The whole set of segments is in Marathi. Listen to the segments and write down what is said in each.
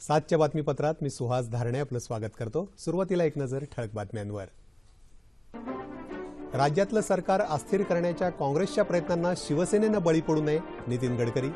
सातच्या बातमीपत्रात मी सुहास धारणे आपलं स्वागत करतो. सुरुवातीला एक नजर ठळक बातम्यांवर. राज्यातलं सरकार अस्थिर करण्याच्या काँग्रेसच्या प्रयत्नांना शिवसेनेनं बळी पडू नये नितीन गडकरी.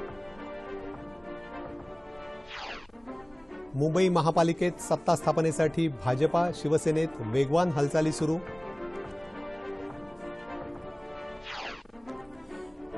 मुंबई महापालिकेत सत्ता स्थापनेसाठी भाजपा शिवसेनेत वेगवान हालचाली सुरू.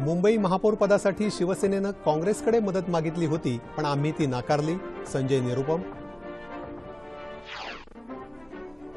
मुंबई महापौरपदासाठी शिवसेनेनं काँग्रेसकडे मदत मागितली होती पण आम्ही ती नाकारली. संजय निरुपम.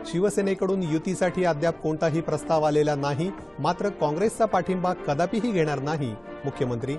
शिवसेनेकडून युतीसाठी अद्याप कोणताही प्रस्ताव आलेला नाही मात्र काँग्रेसचा पाठिंबा कदापिही घेणार नाही मुख्यमंत्री.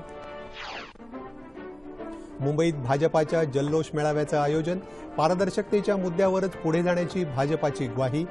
मुंबईत भाजपाच्या जल्लोष मेळाव्याचं आयोजन पारदर्शकतेच्या मुद्द्यावरच पुढे जाण्याची भाजपाची ग्वाही.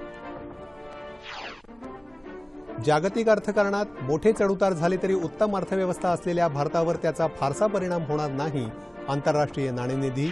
जागतिक अर्थकारणात मोठे चढउतार झाले तरी उत्तम अर्थव्यवस्था असलेल्या भारतावर त्याचा फारसा परिणाम होणार नाही आंतरराष्ट्रीय नाणेनिधी.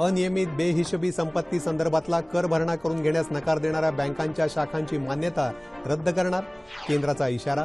अनियमित बेहिशोबी संपत्ती संदर्भातला कर भरणा करून घेण्यास नकार देणाऱ्या बँकांच्या शाखांची मान्यता रद्द करणार केंद्राचा इशारा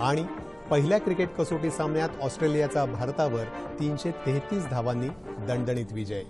आणि पहिल्या क्रिकेट कसोटी सामन्यात ऑस्ट्रेलियाचा भारतावर तीनशे तेहतीस धावांनी दणदणीत विजय.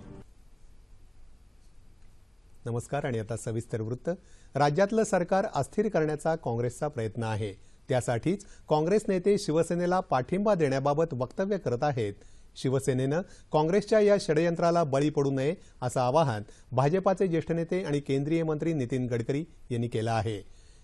नमस्कार आणि आता सविस्तर वृत्त. राज्यातलं सरकार अस्थिर करण्याचा काँग्रेसचा प्रयत्न आहे. त्यासाठीच काँग्रेस नेते शिवसेनेला पाठिंबा देण्याबाबत वक्तव्य करत आहेत शिवसेनेनं काँग्रेसच्या या षडयंत्राला बळी पडू नये असं आवाहन भाजपाचे ज्येष्ठ नेते आणि केंद्रीय मंत्री नितीन गडकरी यांनी केलं आहे.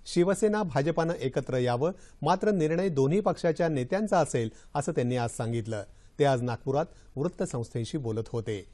शिवसेना भाजपानं एकत्र यावं मात्र निर्णय दोन्ही पक्षाच्या नेत्यांचा असेल असं त्यांनी आज सांगितलं. ते आज नागपुरात वृत्तसंस्थेशी बोलत होते.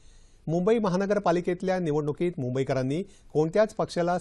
मुंबई महानगरपालिकेतल्या निवडणुकीत मुंबईकरांनी कोणत्याच पक्षाला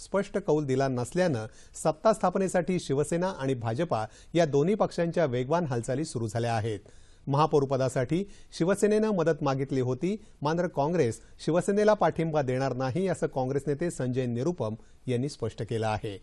स्पष्ट कौल दिला नसल्यानं सत्ता स्थापनेसाठी शिवसेना आणि भाजपा या दोन्ही पक्षांच्या वेगवान हालचाली सुरू झाल्या आहेत. महापौरपदासाठी शिवसेनेनं मदत मागितली होती. मात्र काँग्रेस शिवसेनेला पाठिंबा देणार नाही असं काँग्रेस नेते संजय निरुपम यांनी स्पष्ट केलं आहे.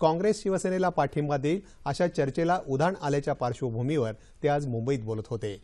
काँग्रेस शिवसेनेला पाठिंबा देईल अशा चर्चेला उधाण आल्याच्या पार्श्वभूमीवर ते आज मुंबईत बोलत होते.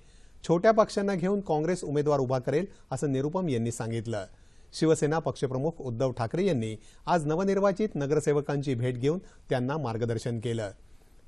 छोट्या पक्षांना घेऊन काँग्रेस उमेदवार उभा करेल असं निरुपम यांनी सांगितलं. शिवसेना पक्षप्रमुख उद्धव ठाकरे यांनी आज नवनिर्वाचित नगरसेवकांची भेट घेऊन त्यांना मार्गदर्शन केलं.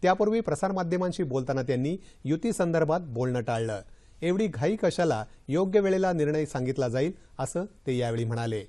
त्यापूर्वी प्रसारमाध्यमांशी बोलताना त्यांनी युतीसंदर्भात बोलणं टाळलं. एवढी घाई कशाला? योग्य वेळेला निर्णय सांगितला जाईल असं ते यावेळी म्हणाले.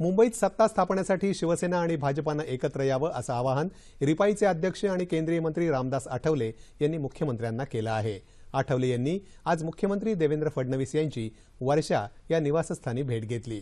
मुंबईत सत्ता स्थापनेसाठी शिवसेना आणि भाजपानं एकत्र यावं असं आवाहन रिपाईचे अध्यक्ष आणि केंद्रीय मंत्री रामदास आठवले यांनी मुख्यमंत्र्यांना केलं आहे. आठवले यांनी आज मुख्यमंत्री देवेंद्र फडणवीस यांची वर्षा या निवासस्थानी भेट घेतली.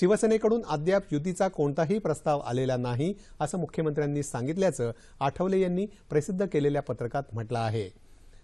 शिवसेनेकडून अद्याप युतीचा कोणताही प्रस्ताव आलेला नाही असं मुख्यमंत्र्यांनी सांगितल्याचं आठवले यांनी प्रसिद्ध केलेल्या पत्रकात म्हटलं आहे.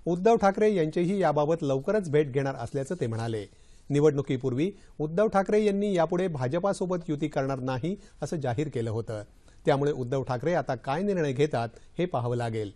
उद्धव ठाकरे यांचीही याबाबत लवकरच भेट घेणार असल्याचं ते म्हणाले. निवडणुकीपूर्वी उद्धव ठाकरे यांनी यापुढे भाजपासोबत युती करणार नाही असं जाहीर केलं होतं. त्यामुळे उद्धव ठाकरे आता काय निर्णय घेतात हे पाहावं लागेल.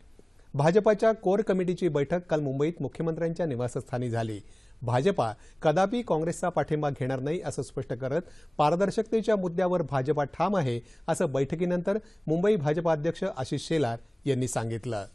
भाजपाच्या कोर कमिटीची बैठक काल मुंबईत मुख्यमंत्र्यांच्या निवासस्थानी झाली. भाजपा कदापि काँग्रेसचा पाठिंबा घेणार नाही असं स्पष्ट करत पारदर्शकतेच्या मुद्द्यावर भाजपा ठाम आहे असं बैठकीनंतर मुंबई भाजपा अध्यक्ष आशिष शेलार यांनी सांगितलं.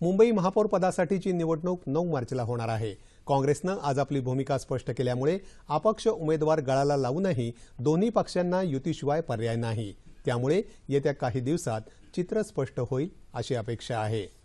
मुंबई महापौर पदासाठीची निवडणूक नऊ मार्चला होणार आहे. काँग्रेसनं आज आपली भूमिका स्पष्ट केल्यामुळे अपक्ष उमेदवार गळाला लावूनही दोन्ही पक्षांना युतीशिवाय पर्याय नाही. त्यामुळे येत्या काही दिवसात चित्र स्पष्ट होईल अशी अपेक्षा आहे.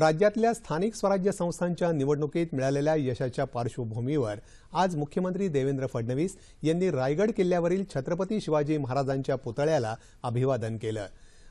राज्यातल्या स्थानिक स्वराज्य संस्थांच्या निवडणुकीत मिळालेल्या यशाच्या पार्श्वभूमीवर आज मुख्यमंत्री देवेंद्र फडणवीस यांनी रायगड किल्ल्यावरील छत्रपती शिवाजी महाराजांच्या पुतळ्याला अभिवादन केलं.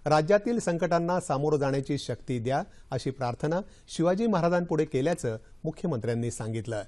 राज्यातील संकटांना सामोरं जाण्याची शक्ती द्या अशी प्रार्थना शिवाजी महाराजांपुढे केल्याचं मुख्यमंत्र्यांनी सांगितलं.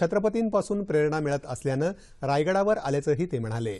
छत्रपतींपासून प्रेरणा मिळत असल्यानं रायगडावर आल्याचंही ते म्हणाले.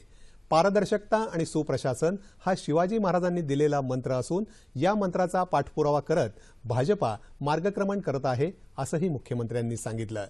पारदर्शकता आणि सुप्रशासन हा शिवाजी महाराजांनी दिलेला मंत्र असून या मंत्राचा पाठपुरावा करत भाजपा मार्गक्रमण करत आहे असंही मुख्यमंत्र्यांनी सांगितलं.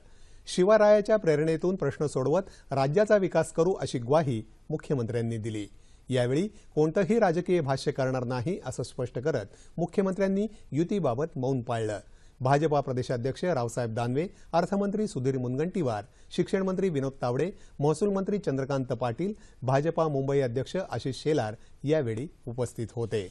शिवरायाच्या प्रेरणेतून प्रश्न सोडवत राज्याचा विकास करू अशी ग्वाही मुख्यमंत्र्यांनी दिली. यावेळी कोणतंही राजकीय भाष्य करणार नाही असं स्पष्ट करत मुख्यमंत्र्यांनी युतीबाबत मौन पाळलं. भाजपा प्रदेशाध्यक्ष रावसाहेब दानवे अर्थमंत्री सुधीर मुनगंटीवार शिक्षण मंत्री विनोद तावडे महसूल मंत्री चंद्रकांत पाटील भाजपा मुंबई अध्यक्ष आशिष शेलार यावेळी उपस्थित होते.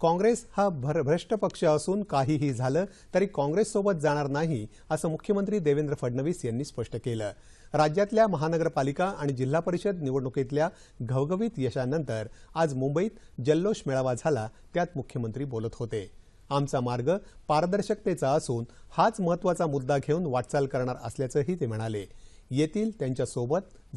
काँग्रेस हा भर भ्रष्ट पक्ष असून काहीही झालं तरी काँग्रेससोबत जाणार नाही असं मुख्यमंत्री देवेंद्र फडणवीस यांनी स्पष्ट केलं. राज्यातल्या महानगरपालिका आणि जिल्हा परिषद निवडणुकीतल्या घवघवीत यशानंतर आज मुंबईत जल्लोष मेळावा झाला त्यात मुख्यमंत्री बोलत होते. आमचा मार्ग पारदर्शकतेचा असून हाच महत्त्वाचा मुद्दा घेऊन वाटचाल करणार असल्याचंही ते म्हणाले. येतील त्यांच्यासोबत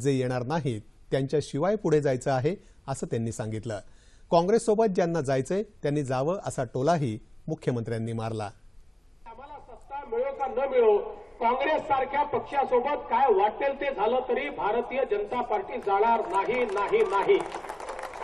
जे येणार नाहीत त्यांच्याशिवाय पुढे जायचं आहे असं त्यांनी सांगितलं. काँग्रेससोबत ज्यांना जायचंय त्यांनी जावं असा टोलाही मुख्यमंत्र्यांनी मारला. आम्हाला सत्ता मिळो का न मिळो काँग्रेस सारख्या पक्षासोबत काय वाटेल ते झालं तरी भारतीय जनता पार्टी जाणार नाही नाही नाही.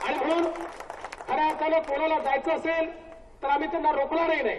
आणि म्हणून खऱ्या अर्थानं कोणाला जायचं असेल तर आम्ही त्यांना रोखणारही नाही.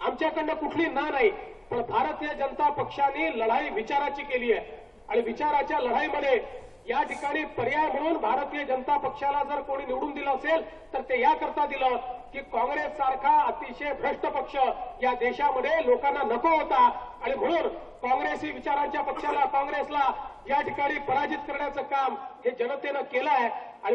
आमच्याकडनं कुठली ना नाही पण भारतीय जनता पक्षाने लढाई विचाराची केली आहे. आणि विचाराच्या लढाईमध्ये या ठिकाणी पर्याय म्हणून भारतीय जनता पक्षाला जर कोणी निवडून दिलं असेल तर ते याकरता दिलं की काँग्रेस सारखा अतिशय भ्रष्ट पक्ष या देशामध्ये लोकांना नको होता. आणि म्हणून काँग्रेसी विचारांच्या पक्षाला काँग्रेसला या ठिकाणी पराजित करण्याचं काम हे जनतेनं केलं आहे. आणि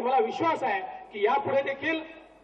मला विश्वास आहे की यापुढे देखील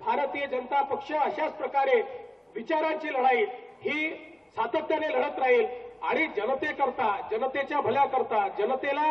भारतीय जनता पक्ष अशाच प्रकारे विचारांची लढाई ही सातत्याने लढत राहील. आणि जनतेकरता जनतेच्या भल्याकरता जनतेला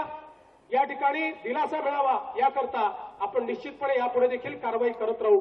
या ठिकाणी दिलासा मिळावा याकरता आपण निश्चितपणे यापुढे देखील कारवाई करत राहू.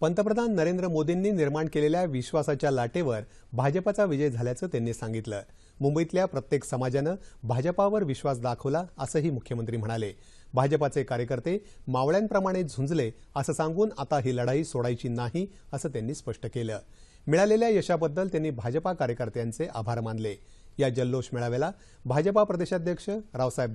पंतप्रधान नरेंद्र मोदींनी निर्माण केलेल्या विश्वासाच्या लाटेवर भाजपाचा विजय झाल्याचं त्यांनी सांगितलं. मुंबईतल्या प्रत्येक समाजानं भाजपावर विश्वास दाखवला असंही मुख्यमंत्री म्हणाले. भाजपाचे कार्यकर्ते मावळ्यांप्रमाणे झुंजले असं सांगून आता ही लढाई सोडायची नाही असं त्यांनी स्पष्ट केलं. मिळालेल्या यशाबद्दल त्यांनी भाजपा कार्यकर्त्यांचे आभार मानले. या जल्लोष मेळाव्याला भाजपा प्रदेशाध्यक्ष रावसाहेब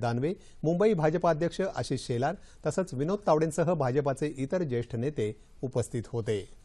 दानवे मुंबई भाजपा अध्यक्ष आशिष शेलार तसंच विनोद तावडेंसह भाजपाचे इतर ज्येष्ठ नेते उपस्थित होते.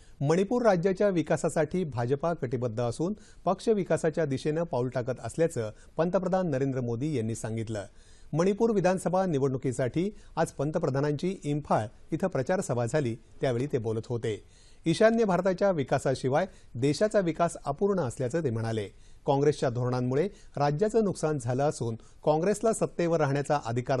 मणिपूर राज्याच्या विकासासाठी भाजपा कटिबद्ध असून पक्ष विकासाच्या दिशेनं पाऊल टाकत असल्याचं पंतप्रधान नरेंद्र मोदी यांनी सांगितलं. मणिपूर विधानसभा निवडणुकीसाठी आज पंतप्रधानांची इम्फाळ इथं प्रचार सभा झाली त्यावेळी ते बोलत होते. ईशान्य भारताच्या विकासाशिवाय देशाचा विकास अपूर्ण असल्याचं ते म्हणाले. काँग्रेसच्या धोरणांमुळे राज्याचं नुकसान झालं असून काँग्रेसला सत्तेवर राहण्याचा अधिकार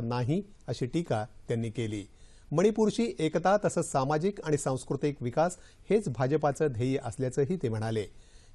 नाही अशी टीका त्यांनी केली. मणिपूरची एकता तसंच सामाजिक आणि सांस्कृतिक विकास हेच भाजपाचं ध्येय असल्याचंही ते म्हणाले.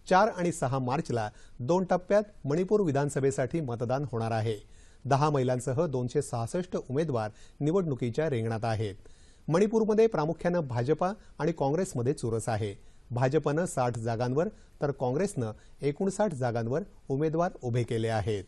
चार आणि सहा मार्चला दोन टप्प्यात मणिपूर विधानसभेसाठी मतदान होणार आहे. दहा महिलांसह दोनशे सहासष्ट उमेदवार निवडणुकीच्या रिंगणात आहेत. मणिपूरमध्ये प्रामुख्यानं भाजपा आणि काँग्रेसमध्ये चुरस आहे. भाजपनं साठ जागांवर तर काँग्रेसनं एकोणसाठ जागांवर उमेदवार उभे केले आहेत.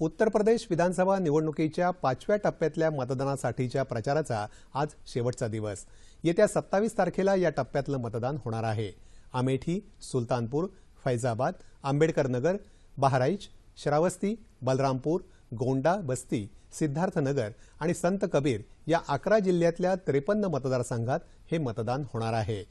उत्तर प्रदेश विधानसभा निवडणुकीच्या पाचव्या टप्प्यातल्या मतदानासाठीच्या प्रचाराचा आज शेवटचा दिवस. येत्या सत्तावीस तारखेला या टप्प्यातलं मतदान होणार आहे. अमेठी सुलतानपूर फैजाबाद आंबेडकर नगर बहराईच श्रावस्ती बलरामपूर गोंडा बस्ती सिद्धार्थनगर आणि संत कबीर या अकरा जिल्ह्यातल्या त्रेपन्न मतदारसंघात हे मतदान होणार आहे.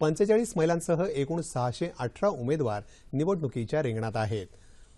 पंचेचाळीस महिलांसह एकूण सहाशे अठरा उमेदवार निवडणुकीच्या रिंगणात आहेत.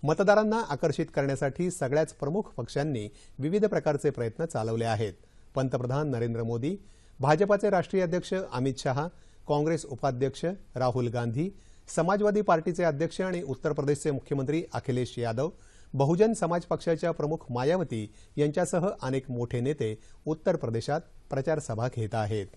मतदारांना आकर्षित करण्यासाठी सगळ्याच प्रमुख पक्षांनी विविध प्रकारचे प्रयत्न चालवले आहेत. पंतप्रधान नरेंद्र मोदी भाजपाचे राष्ट्रीय अध्यक्ष अमित शहा काँग्रेस उपाध्यक्ष राहुल गांधी समाजवादी पार्टीचे अध्यक्ष आणि उत्तर प्रदेशचे मुख्यमंत्री अखिलेश यादव बहुजन समाज पक्षाच्या प्रमुख मायावती यांच्यासह अनेक मोठे नेते उत्तर प्रदेशात प्रचारसभा घेत आहेत.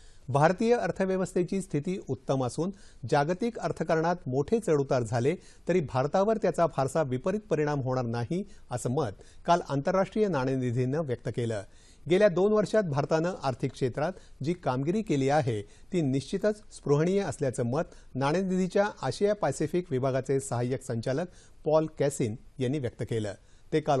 भारतीय अर्थव्यवस्थेची स्थिती उत्तम असून जागतिक अर्थकारणात मोठे चढउतार झाले तरी भारतावर त्याचा फारसा विपरीत परिणाम होणार नाही असं मत काल आंतरराष्ट्रीय नाणेनिधीनं व्यक्त केलं. गेल्या दोन वर्षात भारतानं आर्थिक क्षेत्रात जी कामगिरी केली आहे ती निश्चितच स्पृहणीय असल्याचं मत नाणेनिधीच्या आशिया पॅसिफिक विभागाचे सहाय्यक संचालक पॉल कॅसिन यांनी व्यक्त केलं. ते काल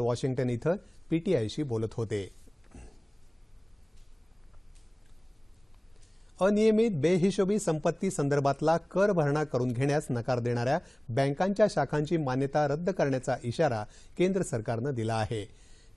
वॉशिंग्टन इथं पीटीआयशी बोलत होते. अनियमित बेहिशोबी संपत्ती संदर्भातला कर भरणा करून घेण्यास नकार देणाऱ्या बँकांच्या शाखांची मान्यता रद्द करण्याचा इशारा केंद्र सरकारनं दिला आहे.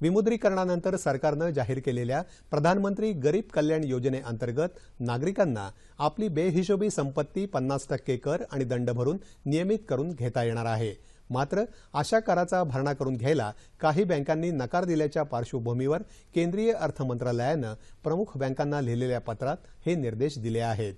विमुद्रीकरणानंतर सरकारनं जाहीर केलेल्या प्रधानमंत्री गरीब कल्याण योजनेअंतर्गत नागरिकांना आपली बेहिशोबी संपत्ती पन्नास टक्के कर आणि दंड भरून नियमित करून घेता येणार आहे. मात्र अशा कराचा भरणा करून घ्यायला काही बँकांनी नकार दिल्याच्या पार्श्वभूमीवर केंद्रीय अर्थ मंत्रालयानं प्रमुख बँकांना लिहिलेल्या पत्रात हे निर्देश दिले आहेत.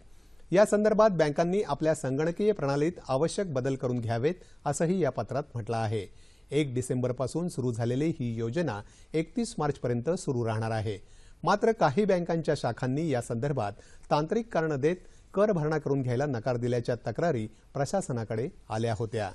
या संदर्भात बँकांनी आपल्या संगणकीय प्रणालीत आवश्यक बदल करून घ्यावेत असंही या पत्रात म्हटलं आहे. एक डिसेंबरपासून सुरू झालेली ही योजना एकतीस मार्चपर्यंत सुरू राहणार आहे. मात्र काही बँकांच्या शाखांनी या संदर्भात तांत्रिक कारणं देत कर भरणा करून घ्यायला नकार दिल्याच्या तक्रारी प्रशासनाकडे आल्या होत्या.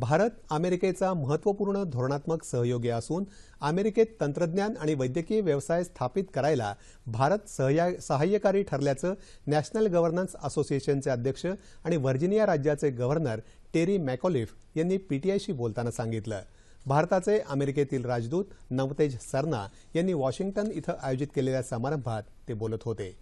भारत अमेरिकेचा महत्त्वपूर्ण धोरणात्मक सहयोगी असून अमेरिकेत तंत्रज्ञान आणि वैद्यकीय व्यवसाय स्थापित करायला भारत सहया सहाय्यकारी ठरल्याचं नॅशनल गव्हर्नन्स असोसिएशनचे अध्यक्ष आणि व्हर्जिनिया राज्याचे गव्हर्नर टेरी मॅकॉलिफ यांनी पीटीआयशी बोलताना सांगितलं. भारताचे अमेरिकेतील राजदूत नवतेज सरना यांनी वॉशिंग्टन इथं आयोजित केलेल्या समारंभात ते बोलत होते.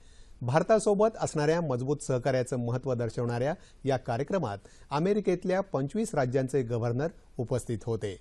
भारतासोबत असणाऱ्या मजबूत सहकार्याचं महत्त्व दर्शवणाऱ्या या कार्यक्रमात अमेरिकेतल्या पंचवीस राज्यांचे गव्हर्नर उपस्थित होते.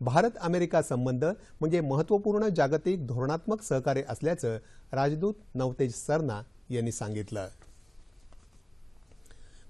भारत अमेरिका संबंध म्हणजे महत्त्वपूर्ण जागतिक धोरणात्मक सहकार्य असल्याचं राजदूत नवतेज सरना यांनी सांगितलं.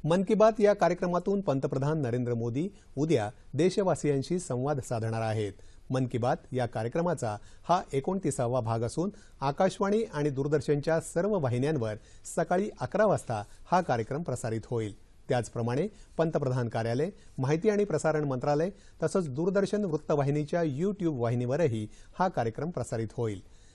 मन की बात या कार्यक्रमातून पंतप्रधान नरेंद्र मोदी उद्या देशवासियांशी संवाद साधणार आहेत. मन की बात या कार्यक्रमाचा हा एकोणतीसावा भाग असून आकाशवाणी आणि दूरदर्शनच्या सर्व वाहिन्यांवर सकाळी अकरा वाजता हा कार्यक्रम प्रसारित होईल. त्याचप्रमाणे पंतप्रधान कार्यालय माहिती आणि प्रसारण मंत्रालय तसंच दूरदर्शन वृत्तवाहिनीच्या यूट्यूब वाहिनीवरही हा कार्यक्रम प्रसारित होईल.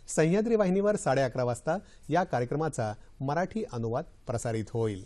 सह्याद्री वाहिनीवर साडे अकरा वाजता या कार्यक्रमाचा मराठी अनुवाद प्रसारित होईल.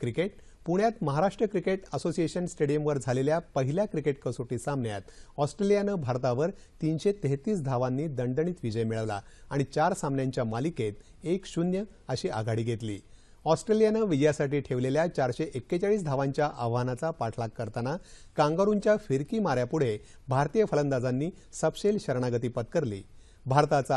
क्रिकेट पुण्यात महाराष्ट्र क्रिकेट असोसिएशन स्टेडियमवर झालेल्या पहिल्या क्रिकेट कसोटी सामन्यात ऑस्ट्रेलियानं भारतावर तीनशे तेहतीस धावांनी दणदणीत विजय मिळवला आणि चार सामन्यांच्या मालिकेत एक शून्य अशी आघाडी घेतली. ऑस्ट्रेलियानं विजयासाठी ठेवलेल्या चारशे एक्केचाळीस धावांच्या आव्हानाचा पाठलाग करताना कांगारूंच्या फिरकी माऱ्यापुढे भारतीय फलंदाजांनी सपशेल शरणागती पत्करली. भारताचा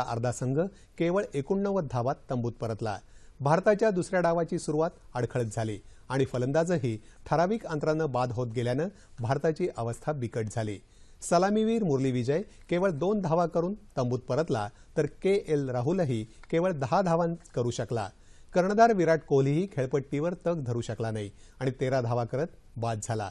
अर्धा संघ केवळ एकोणनव्वद धावात तंबूत परतला. भारताच्या दुसऱ्या डावाची सुरुवात अडखळत झाली. आणि फलंदाजही ठराविक अंतरानं बाद होत गेल्यानं भारताची अवस्था बिकट झाली. सलामीवीर मुरली विजय केवळ दोन धावा करून तंबूत परतला तर के एल राहुलही केवळ दहा धावां करू शकला. कर्णधार विराट कोहलीही खेळपट्टीवर तग धरू शकला नाही आणि तेरा धावा करत बाद झाला.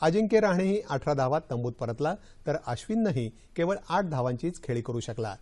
अजिंक्य राहणेही अठरा धावात तंबूत परतला तर अश्विननंही केवळ आठ धावांचीच खेळी करू शकला.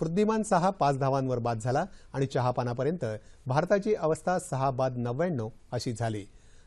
वृद्धिमान सहा पाच धावांवर बाद झाला आणि चहापानापर्यंत भारताची अवस्था सहा बाद नव्याण्णव अशी झाली.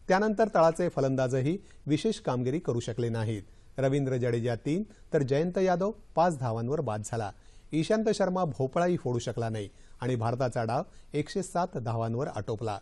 त्यानंतर तळाचे फलंदाजही विशेष कामगिरी करू शकले नाहीत. रवींद्र जडेजा तीन तर जयंत यादव पाच धावांवर बाद झाला. ईशांत शर्मा भोपळाही फोडू शकला नाही आणि भारताचा डाव एकशे सात धावांवर आटोपला.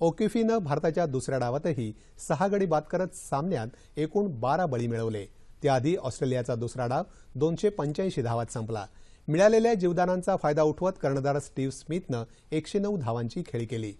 ओकिफीनं भारताच्या दुसऱ्या डावातही सहा गडी बाद करत सामन्यात एकूण बारा बळी मिळवले. त्याआधी ऑस्ट्रेलियाचा दुसरा डाव दोनशे पंच्याऐंशी धावात संपला. मिळालेल्या जीवदानांचा फायदा उठवत कर्णधार स्टीव्ह स्मिथनं एकशे नऊ धावांची खेळी केली.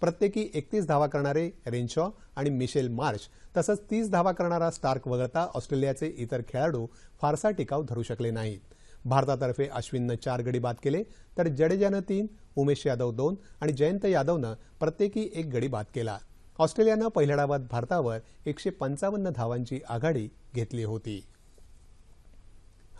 प्रत्येकी एकतीस धावा करणारे रेनशॉ आणि मिशेल मार्श तसंच तीस धावा करणारा स्टार्क वगळता ऑस्ट्रेलियाचे इतर खेळाडू फारसा टिकाव धरू शकले नाहीत. भारतातर्फे अश्विननं चार गडी बाद केले तर जडेजानं तीन उमेश यादव दोन आणि जयंत यादवनं प्रत्येकी एक गडी बाद केला. ऑस्ट्रेलियानं पहिल्या डावात भारतावर एकशे पंचावन्न धावांची आघाडी घेतली होती.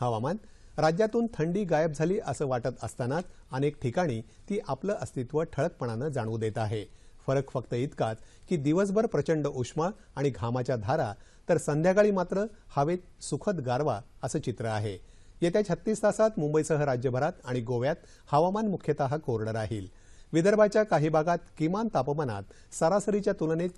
हवामान राज्यातून थंडी गायब झाली असं वाटत असतानाच अनेक ठिकाणी ती आपलं अस्तित्व ठळकपणानं जाणवू देत आहे. फरक फक्त इतकाच की दिवसभर प्रचंड उष्मा आणि घामाच्या धारा तर संध्याकाळी मात्र हवेत सुखद गारवा असं चित्र आहे. येत्या छत्तीस तासात मुंबईसह राज्यभरात आणि गोव्यात हवामान मुख्यतः कोरडं राहील. विदर्भाच्या काही भागात किमान तापमानात सरासरीच्या तुलनेत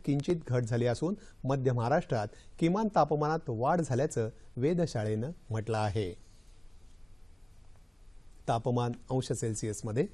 किंचित घट झाली असून मध्य महाराष्ट्रात किमान तापमानात वाढ झाल्याचं वेधशाळेनं म्हटलं आहे. तापमान अंश सेल्सिअसमध्ये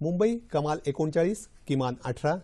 मुंबई कमाल एकोणचाळीस किमान अठरा.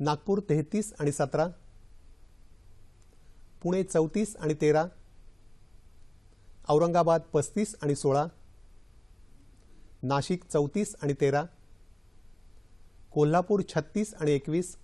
नागपूर तेहतीस आणि सतरा. पुणे चौतीस आणि तेरा. औरंगाबाद पस्तीस आणि सोळा. नाशिक चौतीस आणि तेरा. कोल्हापूर छत्तीस आणि एकवीस.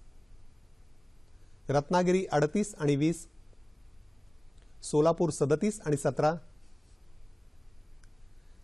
रत्नागिरी अडतीस आणि वीस. सोलापूर सदतीस आणि सतरा.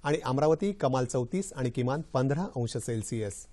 आणि अमरावती कमाल चौतीस आणि किमान पंधरा अंश सेल्सिअस.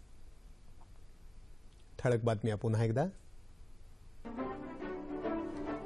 ठळक बातम्या पुन्हा एकदा.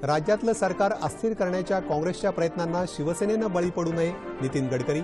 राज्यातलं सरकार अस्थिर करण्याच्या काँग्रेसच्या प्रयत्नांना शिवसेनेनं बळी पडू नये नितीन गडकरी.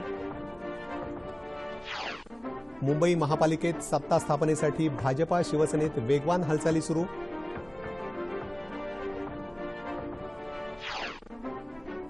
मुंबई महापालिकेत सत्ता स्थापनेसाठी भाजपा शिवसेनेत वेगवान हालचाली सुरू.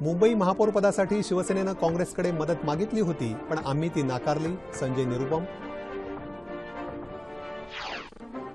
मुंबई महापौरपदासाठी शिवसेनेनं काँग्रेसकडे मदत मागितली होती पण आम्ही ती नाकारली. संजय निरुपम.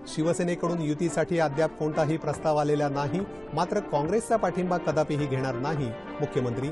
शिवसेनेकडून युतीसाठी अद्याप कोणताही प्रस्ताव आलेला नाही मात्र काँग्रेसचा पाठिंबा कदापिही घेणार नाही मुख्यमंत्री.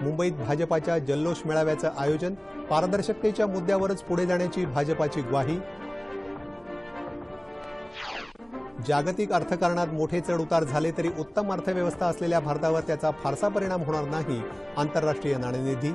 मुंबईत भाजपाच्या जल्लोष मेळाव्याचं आयोजन पारदर्शकतेच्या मुद्द्यावरच पुढे जाण्याची भाजपाची ग्वाही जागतिक अर्थकारणात मोठे चढउतार झाले तरी उत्तम अर्थव्यवस्था असलेल्या भारतावर त्याचा फारसा परिणाम होणार नाही आंतरराष्ट्रीय नाणेनिधी.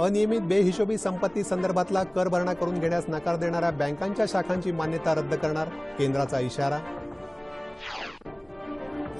अनियमित बेहिशोबी संपत्ती संदर्भातला कर भरणा करून घेण्यास नकार देणाऱ्या बँकांच्या शाखांची मान्यता रद्द करणार केंद्राचा इशारा.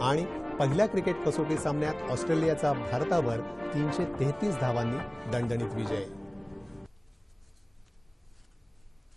आणि पहिल्या क्रिकेट कसोटी सामन्यात ऑस्ट्रेलियाचा भारतावर तीनशे तेहतीस धावांनी दणदणीत विजय.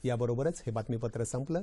याबरोबरच हे बातमीपत्र संपलं.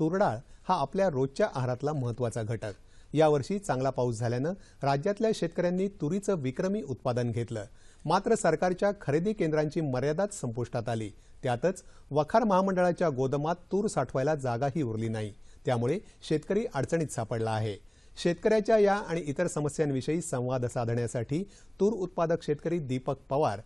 तुरडाळ हा आपल्या रोजच्या आहारातला महत्त्वाचा घटक. यावर्षी चांगला पाऊस झाल्यानं राज्यातल्या शेतकऱ्यांनी तुरीचं विक्रमी उत्पादन घेतलं. मात्र सरकारच्या खरेदी केंद्रांची मर्यादाच संपुष्टात आली. त्यातच वखार महामंडळाच्या गोदामात तूर साठवायला जागाही उरली नाही. त्यामुळे शेतकरी अडचणीत सापडला आहे. शेतकऱ्याच्या या आणि इतर समस्यांविषयी संवाद साधण्यासाठी तूर उत्पादक शेतकरी दीपक पवार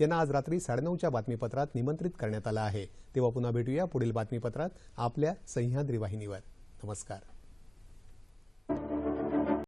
यांना आज रात्री साडेनऊच्या बातमीपत्रात निमंत्रित करण्यात आलं आहे. तेव्हा पुन्हा भेटूया पुढील बातमीपत्रात आपल्या सह्याद्री वाहिनीवर. नमस्कार.